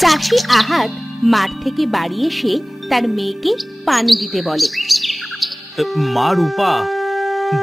চাষি আহাদ মাঠ থেকে বাড়ি এসে তার মেয়েকে পানি দিতে বলে। মা রূপা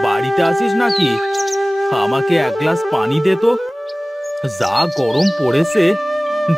বাড়িতে আসিস নাকি? আমাকে এক গ্লাস পানি দে তো। যা গরম পড়েছে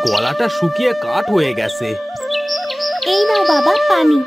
গলাটা শুকিয়ে কাঠ হয়ে গেছে। এই নাও বাবা পানি।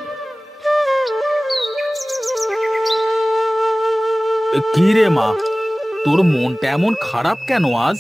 কি রে মা তোর মনটা এমন খারাপ কেন আজ?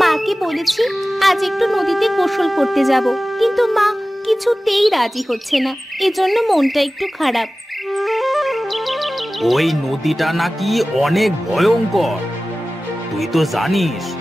মাকে বলেছি আজ একটু নদীতে গোসল করতে যাব। কিন্তু মা কিছুতেই রাজি হচ্ছে না। এজন্য মনটা একটু খারাপ। ওই নদীটা নাকি অনেক ভয়ঙ্কর। তুই তো জানিস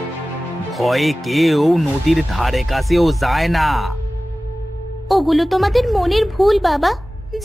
ভয়ে কেউ নদীর ধারে কাছেও যায় না। ওগুলো তোমাদের মনের ভুল বাবা।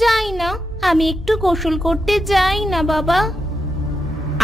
যাই না আমি একটু গোসল করতে যাই না বাবা।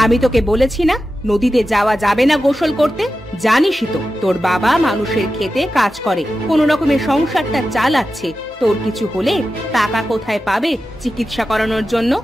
আমি তোকে বলেছি না নদীতে যাওয়া যাবে না গোসল করতে? জানিসই তো তোর বাবা মানুষের খেতে কাজ করে কোন রকমের সংসারটা চালাচ্ছে। তোর কিছু হলে টাকা কোথায় পাবে চিকিৎসা করানোর জন্য?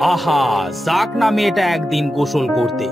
আহা যাক না মেয়েটা একদিন গোসল করতে।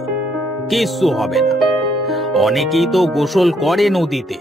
কিচ্ছু হবে না। অনেকেই তো গোসল করে নদীতে।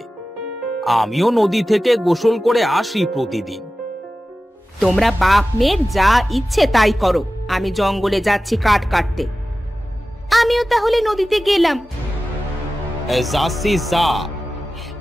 আমিও নদী থেকে গোসল করে আসি প্রতিদিন। তোমরা বাপ মেয়ের যা ইচ্ছে তাই করো। আমি জঙ্গলে যাচ্ছি কাঠ কাটতে। আমিও তাহলে নদীতে গেলাম। এ, যাচ্ছিস যা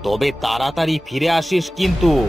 তবে তাড়াতাড়ি ফিরে আসিস কিন্তু।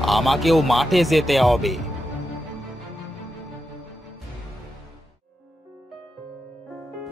আমাকেও মাঠে যেতে হবে।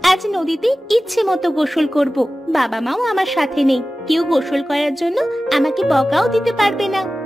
আজ নদীতে ইচ্ছে মতো গোসল করব। বাবা মাও আমার সাথে নেই। কেউ গোসল করার জন্য আমাকে বকাও দিতে পারবে না।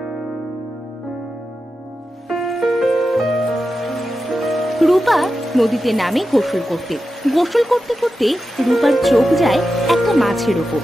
নদীতে নামে গোসল করতে। গোসল করতে করতে রূপার চোখ যায় একটা মাছের ওপর।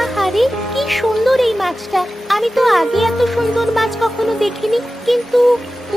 আহারে, কি সুন্দর এই মাছটা। আমি তো আগে এত সুন্দর মাছ কখনো দেখিনি, কিন্তু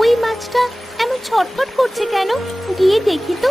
ওই মাছটা এমন ছটফট করছে কেন? গিয়ে দেখি তো।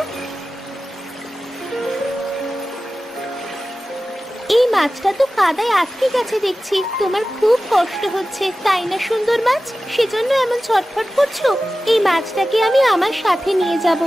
এই মাছটা তো কাদায় আটকে গেছে দেখছি। তোমার খুব কষ্ট হচ্ছে, তাই না সুন্দর মাছ? সেজন্য এমন ছটফট করছ? এই মাছটাকে আমি আমার সাথে নিয়ে যাব।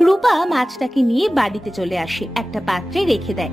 রূপা মাছটাকে নিয়ে বাড়িতে চলে আসে, একটা পাত্রে রেখে দেয়।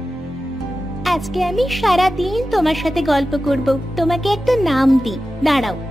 আজকে আমি সারা দিন তোমার সাথে গল্প করব। তোমাকে একটা নাম দিই। দাঁড়াও।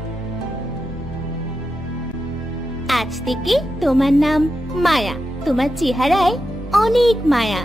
আজ থেকে তোমার নাম মায়া। তোমার চেহারায় অনেক মায়া।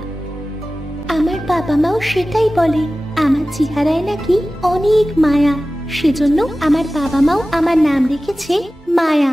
আমার বাবা মাও সেটাই বলে, আমার চেহারায় নাকি অনেক মায়া। সেজন্য আমার বাবা মাও আমার নাম রেখেছে মায়া।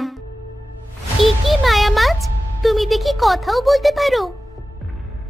এ কি মায়া মাছ? তুমি দেখি কথাও বলতে পারো।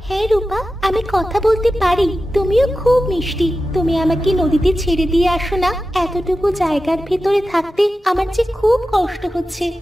হ্যাঁ রূপা, আমি কথা বলতে পারি। তুমিও খুব মিষ্টি। তুমি আমাকে নদীতে ছেড়ে দিয়ে আসো না। এতটুকু জায়গার ভেতরে থাকতে আমার যে খুব কষ্ট হচ্ছে।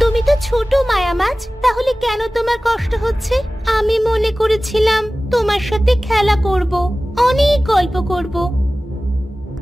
তুমি তো ছোট মায়া মাছ তাহলে কেন তোমার কষ্ট হচ্ছে? আমি মনে করেছিলাম তোমার সাথে খেলা করব, অনেক গল্প করব।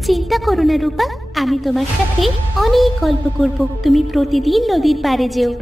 চিন্তা করো না, রূপা। আমি তোমার সাথে অনেক গল্প করব। তুমি প্রতিদিন নদীর পাড়ে যেও।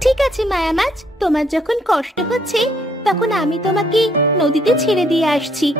ঠিক আছে মায়া মাছ তোমার যখন কষ্ট হচ্ছে, তখন আমি তোমাকে নদীতে ছেড়ে দিয়ে আসছি।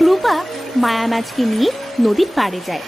রূপা মায়া মাছকে নিয়ে নদীর পাড়ে যায়।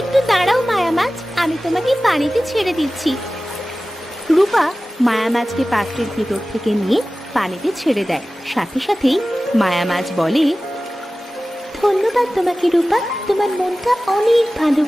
একটু দাঁড়াও মায়া মাছ আমি তোমাকে পানিতে ছেড়ে দিচ্ছি। রূপা মায়া মাছকে পাত্রের ভেতর থেকে নিয়ে পানিতে ছেড়ে দেয়। সাথে সাথেই মায়া মাছ বলে, ধন্যবাদ তোমাকে রূপা, তোমার মনটা অনেক ভালো।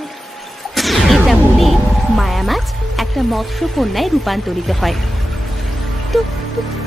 এটা বলে মায়া মাছ একটা মৎস্য কন্যায় রূপান্তরিত হয়।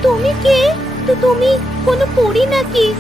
তুমি কে? তুমি কোনো পড়ি নাকি?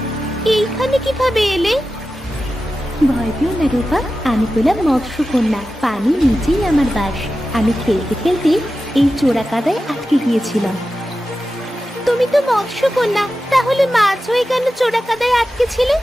এইখানে কীভাবে এলে? ভয় পেও না রূপা আমি পেলাম মৎস্য কন্যা পানি নিচেই আমার বাস। আমি খেলতে খেলতে এই চোরা কাদায় আটকে গিয়েছিলাম। তুমি তো মৎস্য কন্যা তাহলে মাছ হয়ে কেন চোরা কাদায় আটকে ছিলে?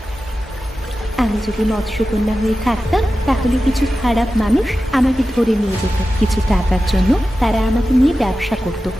আমি যদি মৎস্যকন্যা হয়ে থাকতাম তাহলে কিছু খারাপ মানুষ আমাকে ধরে নিয়ে যেত। কিছু টাকার জন্য তারা আমাকে নিয়ে ব্যবসা করত।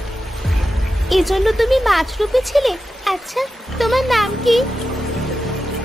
এজন্য তুমি মাছ রূপে ছিলে? আচ্ছা তোমার নাম কি?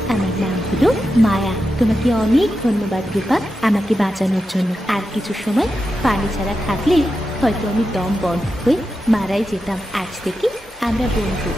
আমার নাম হলো মায়া তোমাকে অনেক ধন্যবাদ রূপা আমাকে বাঁচানোর জন্য। আর কিছু সময় পানি ছাড়া থাকলে হয়তো আমি দম বন্ধ হয়ে মারাই যেতাম। আজ থেকে আমরা বন্ধু।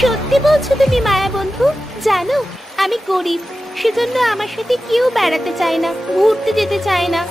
সত্যি বলছো তুমি মায়া বন্ধু? জানো, আমি গরিব, সেজন্য আমার সাথে কেউ বেড়াতে চায় না, ঘুরতে যেতে চায় না।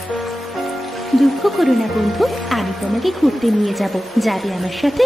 দুঃখ করো না বন্ধু, আমি তোমাকে ঘুরতে নিয়ে যাব, যাবে আমার সাথে।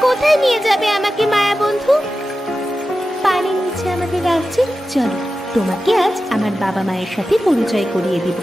কোথায় নিয়ে যাবে আমাকে মায়া বন্ধু? রাজ্যে চলো, তোমাকে আজ আমার বাবা মায়ের সাথে পরিচয় করিয়ে দিব।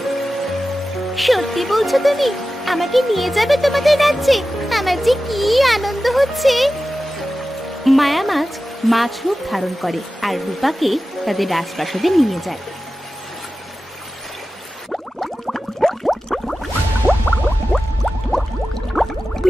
সত্যি বলছো তুমি? আমাকে নিয়ে যাবে তোমাদের রাজ্যে? আমার যে কি আনন্দ হচ্ছে! মায়া মাছ মাছ রূপ ধারণ করে আর রূপাকে তাদের রাজপ্রাসাদে নিয়ে যায়।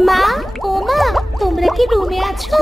মা, ও মা, তোমরা কি রুমে আছো?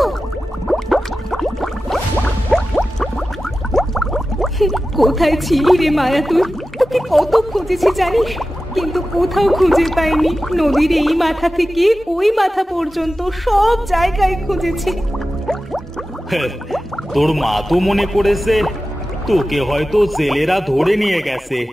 কোথায় ছিলি রে মায়া তুই? তোকে কত খুঁজেছি জানিস? কিন্তু কোথাও খুঁজে পাইনি। নদীর এই মাথা থেকে ওই মাথা পর্যন্ত সব জায়গায় খুঁজেছি। তোর মা তো মনে করেছে তোকে হয়তো জেলেরা ধরে নিয়ে গেছে।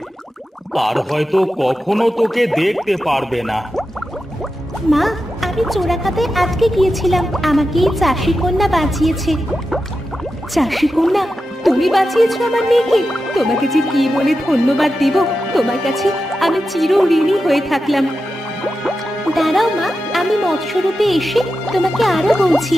আর হয়তো কখনো তোকে দেখতে পারবে না। মা আমি চোরাকাতে আজকে গিয়েছিলাম। আমাকে এই চাষি কন্যা বাঁচিয়েছে। চাষি কন্যা? তুমি বাঁচিয়েছো আমার মেয়েকে। তোমাকে যে কি বলে ধন্যবাদ দিব, তোমার কাছে আমি চির ঋণী হয়ে থাকলাম। দাঁড়াও মা, আমি মৎস্যরূপে এসে তোমাকে আরও বলছি।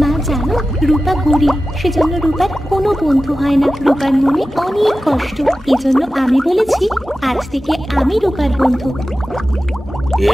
মা, জানো, রূপা গরিব, সেজন্য রূপার কোনো বন্ধু হয় না। রূপার মনে অনেক কষ্ট, এজন্য আমি বলেছি, আজ থেকে আমি রূপার বন্ধু।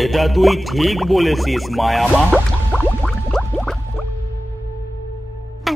এটা তুই ঠিক বলেছিস, মায়ামা।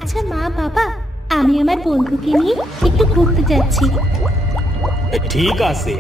আচ্ছা মা বাবা আমি আমার বন্ধুকে নিয়ে একটু ঘুরতে যাচ্ছি। ঠিক আছে।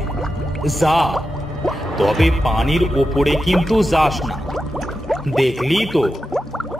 যা। তবে পানির ওপরে কিন্তু যাস না। দেখলি তো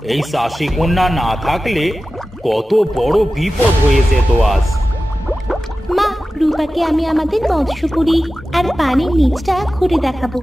এই চাষি কন্যা না থাকলে কত বড় বিপদ হয়ে যেত আজ। মা রূপাকে আমি আমাদের মৎস্যপুরী আর পানির নিচটা ঘুরে দেখাবো।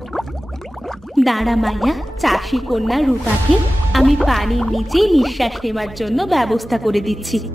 দাঁড়া মাইয়া চাষি কন্যা রূপাকে আমি পানির নিচে নিঃশ্বাস নেওয়ার জন্য ব্যবস্থা করে দিচ্ছি।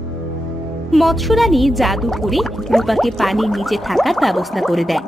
মৎস্যরানী জাদু করে রূপাকে পানির নিচে থাকার ব্যবস্থা করে দেয়।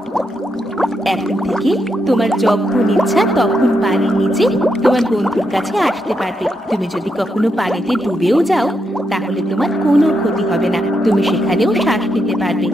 এখন থেকে তোমার যখন ইচ্ছা তখন পানির নিচে তোমার বন্ধুর কাছে আসতে পারবে। তুমি যদি কখনো পানিতে ডুবেও যাও, তাহলে তোমার কোনো ক্ষতি হবে না। তুমি সেখানেও শ্বাস নিতে পারবে।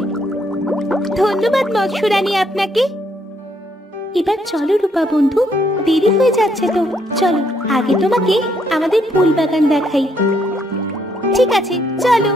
ধন্যবাদ মৎস্যরানী আপনাকে। এবার চলো রূপা বন্ধু, দেরি হয়ে যাচ্ছে তো। চলো, আগে তোমাকে আমাদের ফুল বাগান দেখাই। ঠিক আছে, চলো।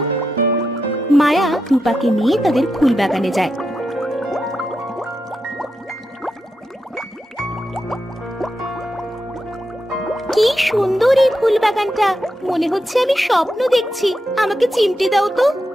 মায়া রূপাকে নিয়ে তাদের ফুল বাগানে যায়। কি সুন্দর এই ফুল বাগানটা। মনে হচ্ছে আমি স্বপ্ন দেখছি। আমাকে চিমটে দাও তো।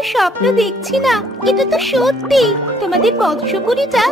তো স্বপ্ন দেখছি না, এটা তো সত্যি। তোমাদের মৎস্যপুরীটা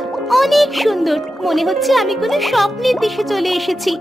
অনেক সুন্দর। মনে হচ্ছে আমি কোনো স্বপ্নের দেশে চলে এসেছি।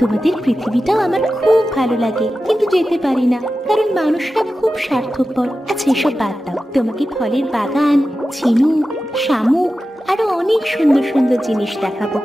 তোমাদের পৃথিবীটাও আমার খুব ভালো লাগে, কিন্তু যেতে পারি না, কারণ মানুষরা খুব স্বার্থপর। আচ্ছা এসব বাদ দাও। তোমাকে ফলের বাগান, ঝিনুক, শামুক, আরও অনেক সুন্দর সুন্দর জিনিস দেখাবো।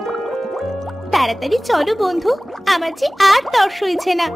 তাড়াতাড়ি চলো বন্ধু, আমার যে আর তর্স হয়েছে না।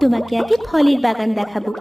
তোমাকে আগে ফলের বাগান দেখাবো।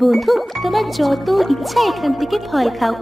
বন্ধু, তোমার যত ইচ্ছা এখান থেকে ফল খাও।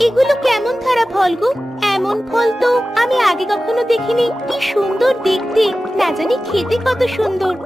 এগুলো কেমন ধারা ফল গো? এমন ফল তো আমি আগে কখনো দেখিনি। কি সুন্দর দেখতে। না জানি খেতে কত সুন্দর।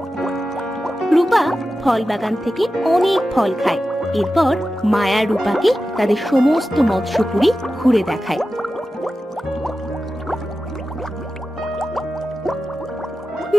রূপা ফল বাগান থেকে অনেক ফল খায়। এরপর মায়া রূপাকে তাদের সমস্ত মৎস্যপুরী ঘুরে দেখায়।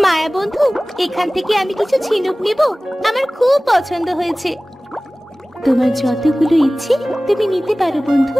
মায়া বন্ধু, এখান থেকে আমি কিছু ঝিনুক নেব। আমার খুব পছন্দ হয়েছে। তোমার যতগুলো ইচ্ছে, তুমি নিতে পারো বন্ধু।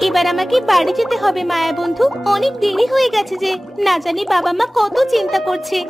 এবার আমাকে বাড়ি যেতে হবে, মায়া বন্ধু। অনেক দেরি হয়ে গেছে যে, না জানি বাবা মা কত চিন্তা করছে।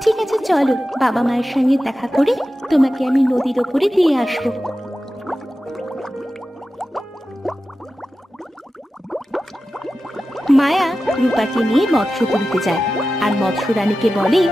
ঠিক আছে, চলো। বাবা মায়ের সঙ্গে দেখা করে তোমাকে আমি নদীর ওপরে দিয়ে আসব। মায়া রূপাকে নিয়ে মৎস্যপুরীতে যায়। আর মৎস্য রানীকে বলে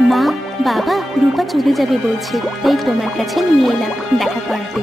মা বাবা রূপা চলে যাবে বলছে তাই তোমার কাছে নিয়ে এলাম দেখা করাতে।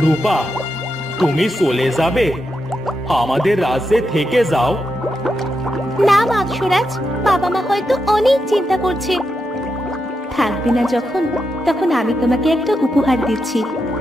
রূপা তুমি চলে যাবে। আমাদের রাজ্যে থেকে যাও। না মাৎসরাজ বাবা মা হয়তো অনেক চিন্তা করছে। থাকবে না যখন তখন আমি তোমাকে একটা উপহার দিচ্ছি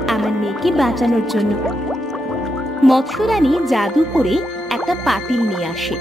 আমার মেয়েকে বাঁচানোর জন্য। মৎস্যরানী জাদু করে একটা পাতিল নিয়ে আসে।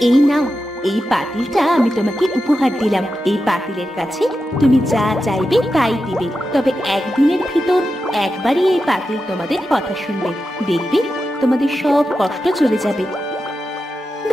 এই নাও, এই পাতিলটা আমি তোমাকে উপহার দিলাম। এই পাতিলের কাছে তুমি যা চাইবে তাই দিবে। তবে একদিনের ভিতর একবারই এই পাতিল তোমাদের কথা শুনবে। দেখবে তোমাদের সব কষ্ট চলে যাবে।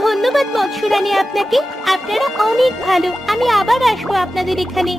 ধন্যবাদ মৎস্যরানী আপনাকে। আপনারা অনেক ভালো। আমি আবার আসব আপনাদের এখানে।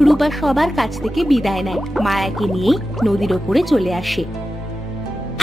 রূপা সবার কাছ থেকে বিদায় নেয়। মায়াকে নিয়ে নদীর ওপরে চলে আসে।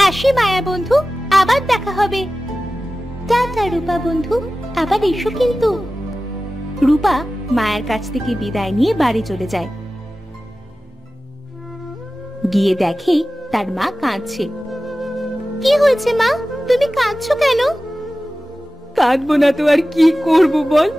আসি মায়া বন্ধু। আবার দেখা হবে। টাটা রূপা বন্ধু। আবার এসো কিন্তু। রূপা মায়ের কাছ থেকে বিদায় নিয়ে বাড়ি চলে যায়। গিয়ে দেখে তার মা কাঁদছে। কি হয়েছে মা? তুমি কাঁদছো কেন? কাঁদবো না তো আর কি করব বল?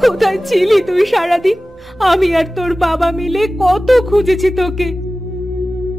কোথায় ছিলি তুই সারাদিন? আমি আর তোর বাবা মিলে কত খুঁজেছি তোকে।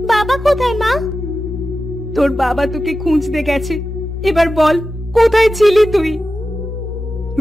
বাবা কোথায় মা? তোর বাবা তোকে খুঁজতে গেছে। এবার বল, কোথায় ছিলি তুই?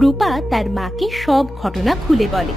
রূপা তার মাকে সব ঘটনা খুলে বলে।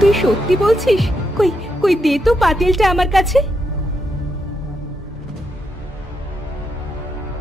তুই সত্যি বলছিস? কই কই দে তো পাতিলটা আমার কাছে।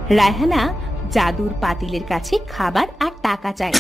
রায়হানা জাদুর পাতিলের কাছে খাবার আর টাকা চায়।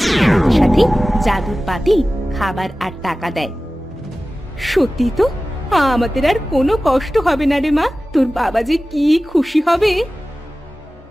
সাথে জাদুর পাতিল খাবার আর টাকা দেয়। সত্যি তো? আমাদের আর কোনো কষ্ট হবে না রে মা। তোর বাবা যে কি খুশি হবে।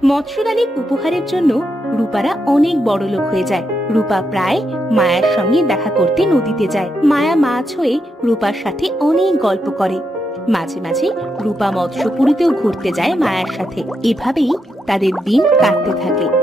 মৎস্যরানীর উপহারের জন্য রূপারা অনেক বড় লোক হয়ে যায়। রূপা প্রায় মায়ার সঙ্গে দেখা করতে নদীতে যায়। মায়া মাছ হয়ে রূপার সাথে অনেক গল্প করে। মাঝে মাঝে রূপা মৎস্যপুরীতেও ঘুরতে যায় মায়ার সাথে। এভাবেই তাদের দিন কাটতে থাকে।